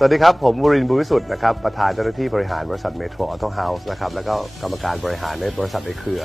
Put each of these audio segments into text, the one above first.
สวัสดีครับ ผมบุรินทร์บุญวิสุทธ์นะครับ ประธานเจ้าหน้าที่บริหารบริษัทเมโทรออโต้เฮาส์นะครับ แล้วก็กรรมการบริหารในบริษัทในเครือ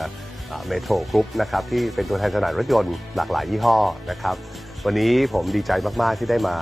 เมโทรกรุ๊ปนะครับ ที่เป็นตัวแทนจำหน่ายรถยนต์หลากหลายยี่ห้อนะครับ วันนี้ผมดีใจมาก ๆ ที่ได้มา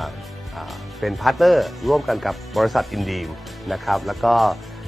เป็นพาร์ทเนอร์ร่วมกันกับบริษัทอินดีมนะครับ แล้วก็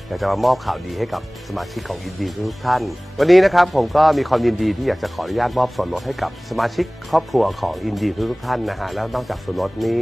อยากจะมามอบข่าวดีให้กับสมาชิกของอินดีมทุกท่าน วันนี้นะครับผมก็มีความยินดีที่อยากจะขออนุญาตมอบส่วนลดให้กับสมาชิกครอบครัวของอินดีมทุกท่านนะฮะ แล้วนอกจากส่วนลดนี้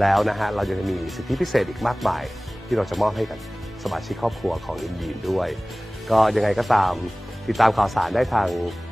แล้วนะฮะเรายังมีสิทธิพิเศษอีกมากมาย ที่เราจะมอบให้กับสมาชิกครอบครัวของอินดีมด้วย ก็ยังไงก็ตามติดตามข่าวสารได้ทาง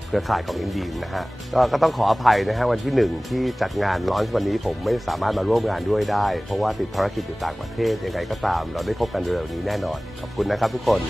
เครือข่ายของอินดีมนะฮะก็ก็ต้องขออภัยนะฮะวันที่หนึ่งที่จัดงานร้อนวันนี้ผมไม่สามารถมาร่วมงานด้วยได้ เพราะว่าติดภารกิจอยู่ต่างประเทศยังไงก็ตาม เราได้พบกันเร็วนี้แน่นอนขอบคุณนะครับทุกคน